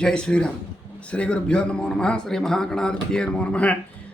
జై శ్రీరామ్. శ్రీ గురుభ్యో నమో నమ శ్రీ మహాగణాధిపత్యే నమో నమ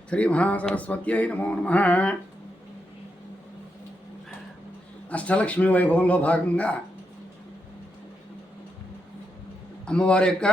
శ్రీ మహాసరస్వత్యై నమో నమ. అష్టలక్ష్మి వైభవంలో భాగంగా అమ్మవారి యొక్క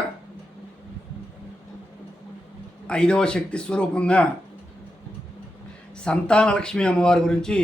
ఐదవ శక్తి స్వరూపంగా సంతానలక్ష్మి అమ్మవారి గురించి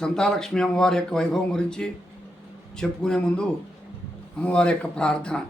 సంతానలక్ష్మి అమ్మవారి యొక్క వైభవం గురించి చెప్పుకునే ముందు అమ్మవారి యొక్క ప్రార్థన.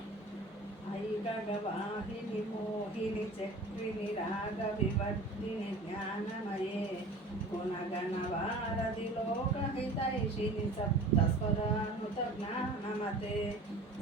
మోహిని చక్రిని రాగ వివర్ధిని జ్ఞానమయే. గుణగణ వారధి లోకహితైషిని సప్తస్వరానుత జ్ఞానమతే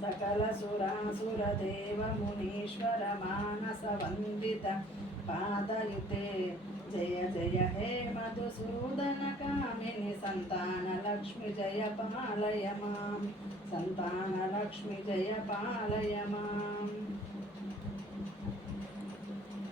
సకల సురాసుర దేవ మునీశ్వర మానస వందిత పాదయుతే జయ జయ హే మధుసూదన కామిని సంతాన లక్ష్మి జయ పాలయ మాం సంతాన లక్ష్మి జయ పాలయ మాం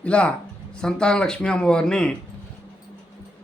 ఇలా సంతానలక్ష్మి అమ్మవారిని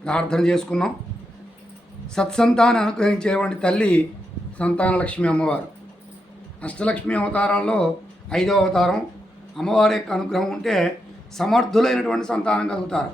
ప్రార్థన చేసుకున్నాం. సత్సంతాన్ని అనుగ్రహించేటువంటి తల్లి సంతానలక్ష్మి అమ్మవారు. అష్టలక్ష్మి అవతారాల్లో ఐదవ అవతారం. అమ్మవారి యొక్క అనుగ్రహం ఉంటే సమర్థులైనటువంటి సంతానం కలుగుతారు.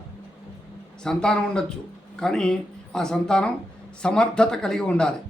సంతానం ఉండొచ్చు కానీ ఆ సంతానం సమర్థత కలిగి ఉండాలి.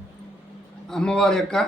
అమ్మవారి యొక్క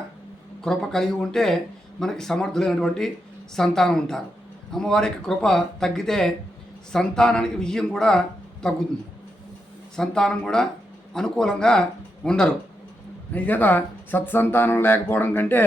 కృప కలిగి ఉంటే మనకి సమర్థులైనటువంటి సంతానం ఉంటారు. అమ్మవారి యొక్క కృప తగ్గితే సంతానానికి విజయం కూడా తగ్గుతుంది. సంతానం కూడా అనుకూలంగా ఉండరు. చేత సత్సంతానం లేకపోవడం కంటే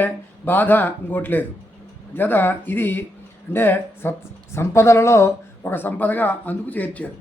బాధ ఇంకోటి లేదు. చేత ఇది అంటే సత్ సంపదలలో ఒక సంపదగా అందుకు చేర్చారు.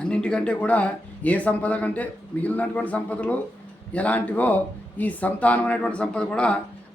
అన్నింటికంటే కూడా ఏ సంపద కంటే మిగిలినటువంటి సంపదలు ఎలాంటివో ఈ సంతానం అనేటువంటి సంపద కూడా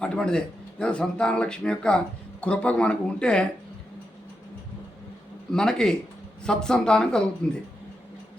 అటువంటిదే. లేదా సంతాన లక్ష్మి యొక్క కృపకు మనకు ఉంటే మనకి సత్సంతానం కలుగుతుంది.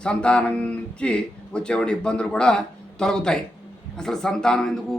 సంతానం నుంచి వచ్చేవాడి ఇబ్బందులు కూడా తొలగుతాయి. అసలు సంతానం ఎందుకు?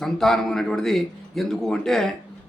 సంతానం అనేటువంటిది ఎందుకు అంటే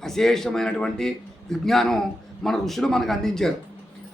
అశేషమైనటువంటి విజ్ఞానం మన ఋషులు మనకు అందించారు.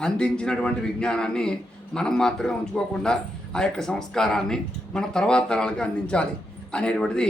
అందించినటువంటి విజ్ఞానాన్ని మనం మాత్రమే ఉంచుకోకుండా ఆ యొక్క సంస్కారాన్ని మన తర్వాత తరాలకి అందించాలి అనేటువంటిది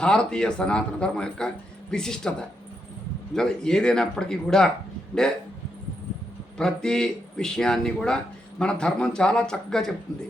భారతీయ సనాతన ధర్మం యొక్క విశిష్టత. ఏదైనప్పటికీ కూడా అంటే ప్రతి విషయాన్ని కూడా మన ధర్మం చాలా చక్కగా చెప్తుంది.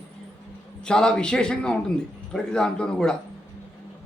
చాలా విశేషంగా ఉంటుంది ప్రతి దాంట్లోనూ కూడా.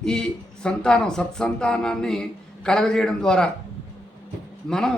ఈ సంతానం సత్సంతానాన్ని కలగజేయడం ద్వారా మనం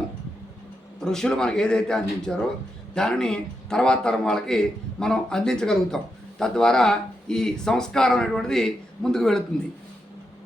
ఋషులు మనకు ఏదైతే అందించారో దానిని తర్వాత తరం వాళ్ళకి మనం అందించగలుగుతాం. తద్వారా ఈ సంస్కారం అనేటువంటిది ముందుకు వెళుతుంది.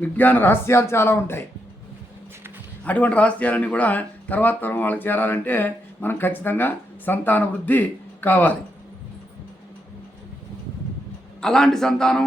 విజ్ఞాన రహస్యాలు చాలా ఉంటాయి. అటువంటి రహస్యాలన్నీ కూడా తర్వాత తరం వాళ్ళకి చేరాలంటే మనం ఖచ్చితంగా సంతాన వృద్ధి కావాలి. అలాంటి సంతానం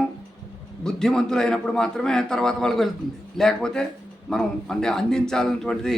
బుద్ధిమంతులు అయినప్పుడు మాత్రమే తర్వాత వాళ్ళకు వెళ్తుంది. లేకపోతే మనం అంటే అందించాలన్నటువంటిది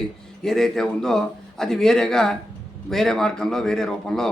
ఏదైతే ఉందో అది వేరేగా వేరే మార్గంలో వేరే రూపంలో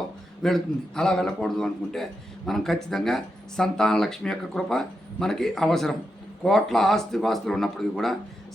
వెళుతుంది. అలా వెళ్ళకూడదు అనుకుంటే మనం ఖచ్చితంగా సంతాన లక్ష్మి యొక్క కృప మనకి అవసరం. కోట్ల ఆస్తిపాస్తులు ఉన్నప్పటికీ కూడా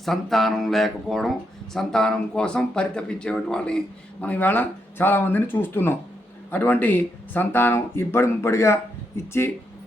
సంతానం లేకపోవడం సంతానం కోసం పరితపించేటువంటి వాళ్ళని మనం ఇవాళ చాలామందిని చూస్తున్నాం. అటువంటి సంతానం ఇబ్బడి ముబ్బడిగా ఇచ్చి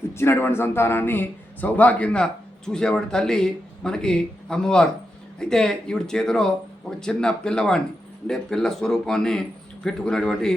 ఇచ్చినటువంటి సంతానాన్ని సౌభాగ్యంగా చూసేవాడి తల్లి మనకి అమ్మవారు. అయితే ఈవిడ చేతిలో ఒక చిన్న పిల్లవాడిని అంటే పిల్ల స్వరూపాన్ని పెట్టుకున్నటువంటి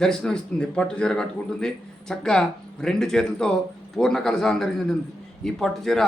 దర్శనం ఇస్తుంది. పట్టు చీర కట్టుకుంటుంది. చక్కగా రెండు చేతులతో పూర్ణ కలశాన్ని ధరించింది ఈ పట్టు చీర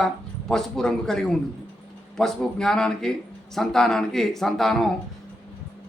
పసుపు రంగు కలిగి ఉంటుంది. పసుపు జ్ఞానానికి సంతానానికి సంతానం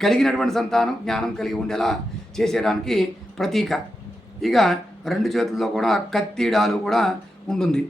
కలిగినటువంటి సంతానం జ్ఞానం కలిగి ఉండేలా చేసేయడానికి ప్రతీక. ఇక రెండు చేతుల్లో కూడా కత్తిడాలు కూడా ఉంటుంది.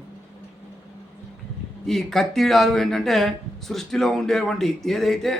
ఈ కత్తిడాలు ఏంటంటే సృష్టిలో ఉండేటువంటి ఏదైతే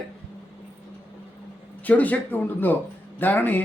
చెడు శక్తి ఉంటుందో దానిని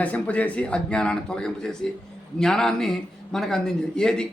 నశింపజేసి అజ్ఞానాన్ని తొలగింపజేసి జ్ఞానాన్ని మనకు అందించే ఏది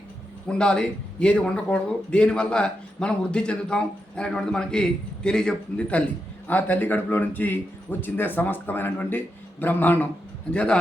ఉండాలి ఏది ఉండకూడదు దేనివల్ల మనం వృద్ధి చెందుతాం అనేటువంటిది మనకి తెలియజెప్తుంది తల్లి. ఆ తల్లి కడుపులో నుంచి వచ్చిందే సమస్తమైనటువంటి బ్రహ్మాండం. అంచేత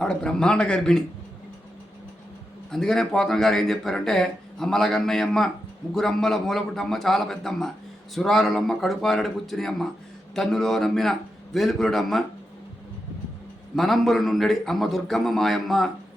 ఆవిడ బ్రహ్మాండ గర్భిణి. అందుకనే పోతన గారు ఏం చెప్పారంటే అమ్మల గన్నయ్యమ్మ ముగ్గురమ్మల మూలపుటమ్మ చాలా పెద్దమ్మ. సురారులమ్మ కడుపారడు పుచ్చిని అమ్మ. తన్నులో నమ్మిన వేలుకులుడమ్మ మనంబుల నుండి అమ్మ దుర్గమ్మ మాయమ్మ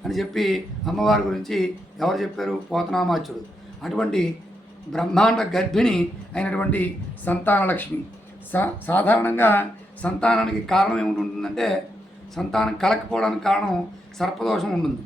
అని చెప్పి అమ్మవారి గురించి ఎవరు చెప్పారు? పోతనామాచుడు. అటువంటి బ్రహ్మాండ గర్భిణి అయినటువంటి సంతానలక్ష్మి. సా సాధారణంగా సంతానానికి కారణం ఏముంటుందంటే సంతానం కలకపోవడానికి కారణం సర్పదోషం ఉంటుంది.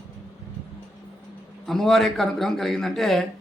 అమ్మవారి యొక్క అనుగ్రహం కలిగిందంటే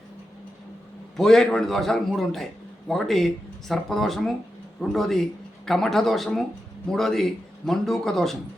పోయేటువంటి దోషాలు మూడు ఉంటాయి. ఒకటి సర్పదోషము రెండోది కమఠ దోషము మూడోది మండూక దోషము.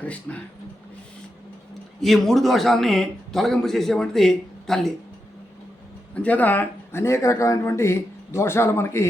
కృష్ణ. ఈ మూడు దోషాలని తొలగింపు చేసేటువంటిది తల్లి. అంచేత అనేక రకమైనటువంటి దోషాలు మనకి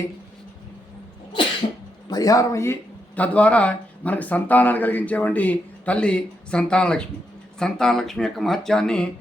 పరిహారం అయ్యి తద్వారా మనకు సంతానాలు కలిగించేవంటి తల్లి సంతానలక్ష్మి. సంతానలక్ష్మి యొక్క మహత్యాన్ని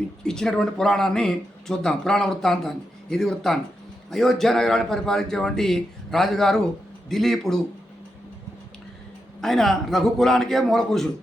ఇచ్చినటువంటి పురాణాన్ని చూద్దాం. పురాణ వృత్తాంతాన్ని ఇది వృత్తాన్ని అయోధ్య నగరాన్ని పరిపాలించేటువంటి రాజుగారు దిలీపుడు. ఆయన రఘుకులానికే మూలపురుషుడు.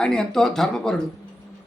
ఆయన ఎంతో ధర్మపరుడు.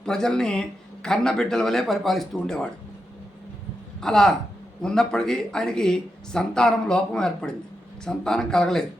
ప్రజల్ని కన్న బిడ్డల వలె పరిపాలిస్తూ ఉండేవాడు. అలా ఉన్నప్పటికీ ఆయనకి సంతానం లోపం ఏర్పడింది. సంతానం కలగలేదు.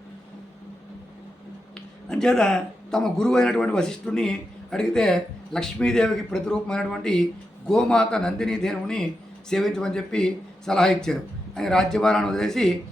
అంచేత తమ గురువు అయినటువంటి వశిష్ఠుని అడిగితే లక్ష్మీదేవికి ప్రతిరూపమైనటువంటి గోమాత నందిని దేవుని సేవించమని చెప్పి సలహా ఇచ్చారు. ఆయన రాజ్యభారాన్ని వదిలేసి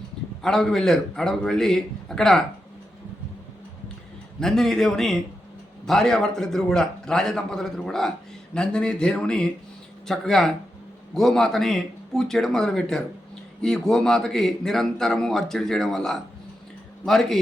అడవికి వెళ్ళారు. అడవికి వెళ్ళి అక్కడ నందిని దేవుని భార్యాభర్తలిద్దరు కూడా రాజదంపతులిద్దరు కూడా నందిని దేవుని చక్కగా గోమాతని పూజ చేయడం మొదలుపెట్టారు. ఈ గోమాతకి నిరంతరము అర్చన చేయడం వల్ల వారికి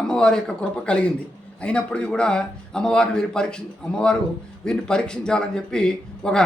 అమ్మవారి యొక్క కృప కలిగింది. అయినప్పటికీ కూడా అమ్మవారిని వీరి పరీక్ష అమ్మవారు వీరిని పరీక్షించాలని చెప్పి ఒక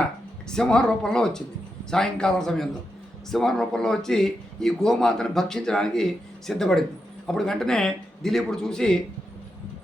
సింహం రూపంలో వచ్చింది సాయంకాలం సమయంలో. సింహం రూపంలో వచ్చి ఈ గోమాతను భక్షించడానికి సిద్ధపడింది. అప్పుడు వెంటనే దిలీపుడు చూసి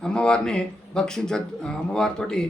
అమ్మవారిని భక్షించద్దు అమ్మవారితోటి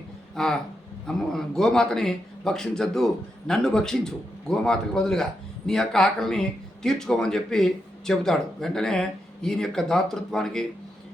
అమ్మ గోమాతని భక్షించద్దు నన్ను భక్షించు. గోమాతకు బదులుగా నీ యొక్క ఆకలిని తీర్చుకోమని చెప్పి చెబుతాడు. వెంటనే ఈయన యొక్క దాతృత్వానికి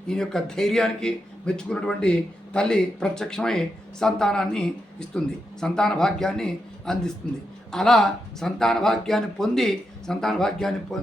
ఈయన యొక్క ధైర్యానికి మెచ్చుకున్నటువంటి తల్లి ప్రత్యక్షమై సంతానాన్ని ఇస్తుంది. సంతాన భాగ్యాన్ని అందిస్తుంది. అలా సంతాన భాగ్యాన్ని పొంది సంతాన భాగ్యాన్ని పొ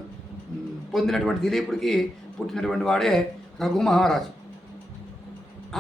పొందినటువంటి దిలీపుడికి పుట్టినటువంటి వాడే రఘు మహారాజు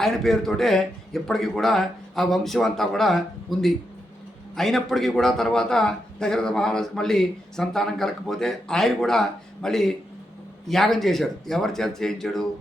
ఆయన పేరుతోటే ఇప్పటికీ కూడా ఆ వంశం అంతా కూడా ఉంది. అయినప్పటికీ కూడా తర్వాత దశరథ మహారాజుకి మళ్ళీ సంతానం కలగకపోతే ఆయన కూడా మళ్ళీ యాగం చేశాడు. ఎవరి చేత చేయించాడు?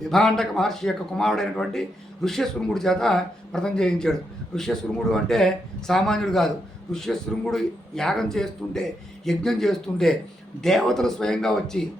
విభాండక మహర్షి యొక్క కుమారుడైనటువంటి ఋష్యశృంగుడి చేత వ్రతం చేయించాడు. ఋష్యశృంగుడు అంటే సామాన్యుడు కాదు. ఋష్యశృంగుడు యాగం చేస్తుంటే యజ్ఞం చేస్తుంటే దేవతలు స్వయంగా వచ్చి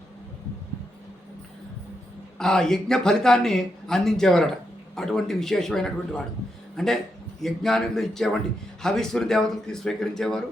ఆ యజ్ఞ ఫలితాన్ని అందించేవారట. అటువంటి విశేషమైనటువంటి వాడు. అంటే యజ్ఞానంలో ఇచ్చేవంటి హవిస్సుని దేవతలకి స్వీకరించేవారు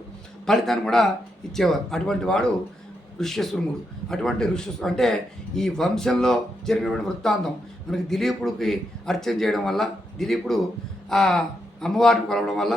ఫలితాన్ని కూడా ఇచ్చేవారు. అటువంటి వాడు ఋష్యశృంగుడు. అటువంటి ఋష్య అంటే ఈ వంశంలో జరిగినటువంటి వృత్తాంతం మనకి దిలీపుడికి అర్చన చేయడం వల్ల దిలీపుడు ఆ అమ్మవారిని కొలవడం వల్ల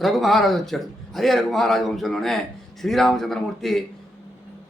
రఘు మహారాజు వచ్చాడు. అదే రఘుమహారాజు వంశంలోనే శ్రీరామచంద్రమూర్తి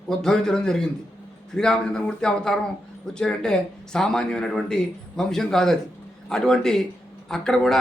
ఉద్భవించడం జరిగింది. శ్రీరామచంద్రమూర్తి అవతారం వచ్చాడంటే సామాన్యమైనటువంటి వంశం కాదు అది అటువంటి అక్కడ కూడా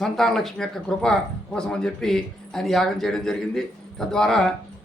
సంతాన లక్ష్మి యొక్క కృప కోసం అని చెప్పి ఆయన యాగం చేయడం జరిగింది. తద్వారా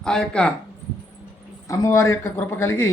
ఆ యొక్క అమ్మవారి యొక్క కృప కలిగి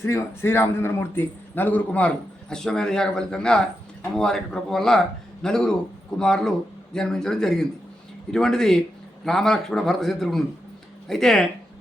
శ్రీ శ్రీరామచంద్రమూర్తి నలుగురు కుమారులు అశ్వమేధ యాగ ఫలితంగా అమ్మవారి యొక్క కృప వల్ల నలుగురు కుమారులు జన్మించడం జరిగింది. ఇటువంటిది రామలక్ష్మణ భరత శత్రుఘ్నుడు అయితే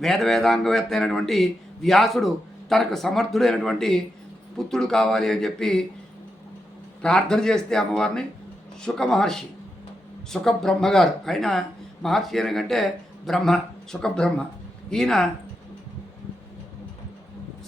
వేద వేదాంగవేత్త అయినటువంటి వ్యాసుడు తనకు సమర్థుడైనటువంటి పుత్రుడు కావాలి అని చెప్పి ప్రార్థన చేస్తే అమ్మవారిని సుఖ మహర్షి సుఖ బ్రహ్మగారు ఆయన మహర్షి అనకంటే బ్రహ్మ సుఖ బ్రహ్మ ఈయన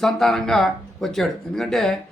సంతానంగా వచ్చాడు. ఎందుకంటే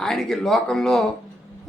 ఆయనకి లోకంలో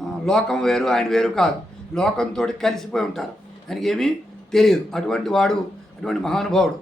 లోకం వేరు ఆయన వేరు కాదు. లోకంతో కలిసిపోయి ఉంటారు. ఆయనకి ఏమీ తెలియదు. అటువంటి వాడు అటువంటి మహానుభావుడు.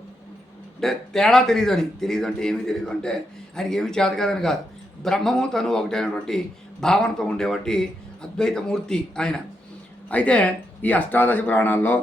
అంటే తేడా తెలియదు అని తెలియదు అంటే ఏమీ తెలియదు అంటే ఆయనకి ఏమీ చేత కాదని కాదు. బ్రహ్మము తను ఒకటైనటువంటి భావనతో ఉండేటువంటి అద్వైతమూర్తి ఆయన. అయితే ఈ అష్టాదశ పురాణాల్లో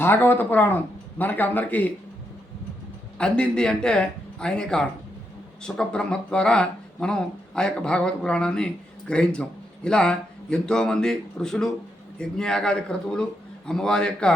భాగవత పురాణం మనకి అందరికీ అందింది అంటే ఆయనే కారణం. సుఖబ్రహ్మ ద్వారా మనం ఆ యొక్క భాగవత పురాణాన్ని గ్రహించాం. ఇలా ఎంతోమంది ఋషులు యజ్ఞయాగాది క్రతువులు అమ్మవారి యొక్క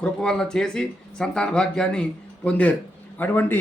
కృప వల్ల చేసి సంతాన భాగ్యాన్ని పొందారు. అటువంటి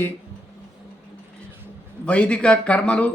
వైదిక కర్మలు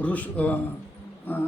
ఋషు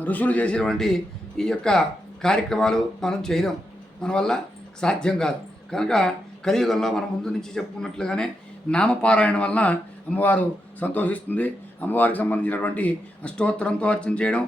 ఋషులు చేసినటువంటి ఈ యొక్క కార్యక్రమాలు మనం చేయలేం. మన వల్ల సాధ్యం కాదు. కనుక కలియుగంలో మనం ముందు నుంచి చెప్పుకున్నట్లుగానే నామపారాయణ వలన అమ్మవారు సంతోషిస్తుంది. అమ్మవారికి సంబంధించినటువంటి అష్టోత్తరంతో అర్చన చేయడం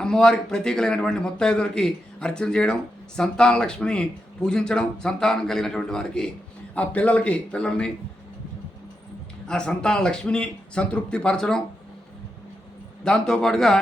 అమ్మవారికి ప్రతీకలైనటువంటి ముత్తైదులకి అర్చన చేయడం సంతాన లక్ష్మిని పూజించడం సంతానం కలిగినటువంటి వారికి ఆ పిల్లలకి పిల్లల్ని ఆ సంతాన లక్ష్మిని సంతృప్తి పరచడం దాంతోపాటుగా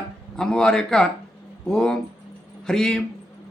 అమ్మవారి యొక్క ఓం హ్రీం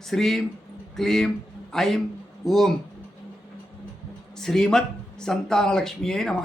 శ్రీం క్లీం ఐం ఓం. శ్రీమత్ సంతానలక్ష్మియే నమ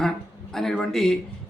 అనేటువంటి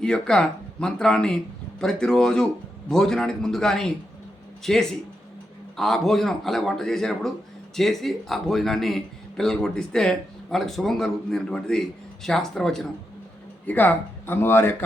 ఈ యొక్క మంత్రాన్ని ప్రతిరోజు భోజనానికి ముందు కానీ చేసి ఆ భోజనం అలా వంట చేసేటప్పుడు చేసి ఆ భోజనాన్ని పిల్లలకు వడ్డిస్తే వాళ్ళకి శుభం కలుగుతుంది అనేటువంటిది శాస్త్రవచనం. ఇక అమ్మవారి యొక్క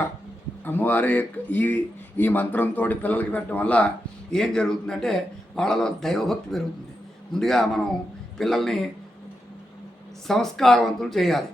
అమ్మవారి యొక్క ఈ ఈ మంత్రంతో పిల్లలకి పెట్టడం వల్ల ఏం జరుగుతుందంటే వాళ్ళలో దైవభక్తి పెరుగుతుంది. ముందుగా మనం పిల్లల్ని సంస్కారవంతులు చేయాలి.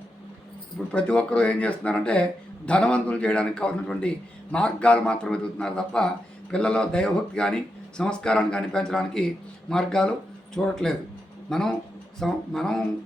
ఇప్పుడు ప్రతి ఒక్కరూ ఏం చేస్తున్నారంటే ధనవంతులు చేయడానికి కావాల్సినటువంటి మార్గాలు మాత్రం వెతుకుతున్నారు తప్ప పిల్లల్లో దైవభక్తి కానీ సంస్కారాన్ని కానీ పెంచడానికి మార్గాలు చూడట్లేదు. మనం సం- మనం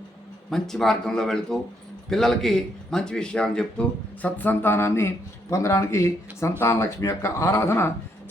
మంచి మార్గంలో వెళుతూ పిల్లలకి మంచి విషయాలను చెప్తూ సత్సంతానాన్ని పొందడానికి సంతాన లక్ష్మి యొక్క ఆరాధన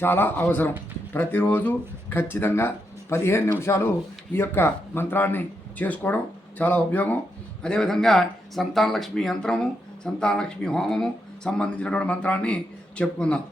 చాలా అవసరం. ప్రతిరోజు ఖచ్చితంగా పదిహేను నిమిషాలు ఈ యొక్క మంత్రాన్ని చేసుకోవడం చాలా ఉపయోగం. అదేవిధంగా సంతాన లక్ష్మి యంత్రము సంతాన లక్ష్మి హోమము సంబంధించినటువంటి మంత్రాన్ని చెప్పుకుందాం.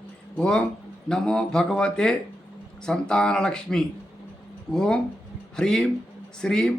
ఓం నమో భగవతే సంతానలక్ష్మి ఓం హ్రీం శ్రీం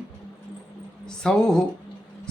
సౌహు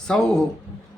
సౌహు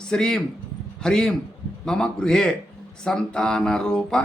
శ్రీం హ్రీం మమ గృహే సంతానరూప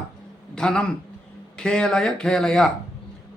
ధనం. ఖేలయ ఖేలయ.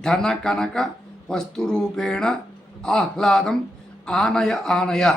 ధన కనక వస్తురూపేణ ఆహ్లాదం ఆనయ ఆనయ.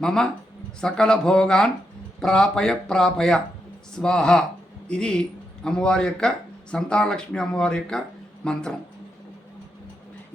మమ సకల భోగాన్ ప్రాపయ ప్రాపయ. స్వాహ. ఇది అమ్మవారి యొక్క సంతానలక్ష్మి అమ్మవారి యొక్క మంత్రం.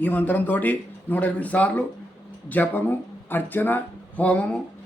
ఈ మంత్రంతో నూట ఎనిమిది సార్లు జపము అర్చన హోమము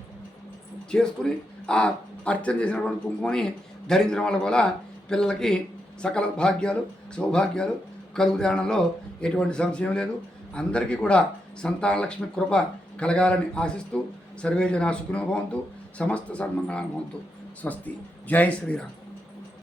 చేసుకుని ఆ అర్చన చేసినటువంటి కుంకుమని ధరించడం వల్ల కూడా పిల్లలకి సకల భాగ్యాలు సౌభాగ్యాలు. కలుగుతాయడంలో ఎటువంటి సంశయం లేదు. అందరికీ కూడా సంతానలక్ష్మి కృప కలగాలని ఆశిస్తూ సర్వే జనా సుఖినో భవంతు సమస్త సన్మంగళాన్ని భవంతు. స్వస్తి. జై శ్రీరామ్.